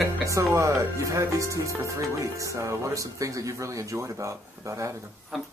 so uh, you've had these teeth for three weeks. Uh, what are some things that you've really enjoyed about about adding them? I'm,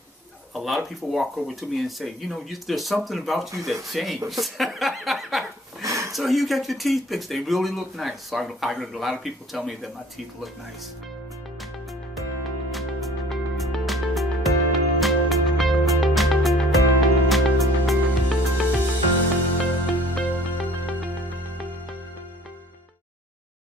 a lot of people walk over to me and say, you know, you, there's something about you that changed. so you got your teeth fixed. They really look nice. So I, I, a lot of people tell me that my teeth look nice.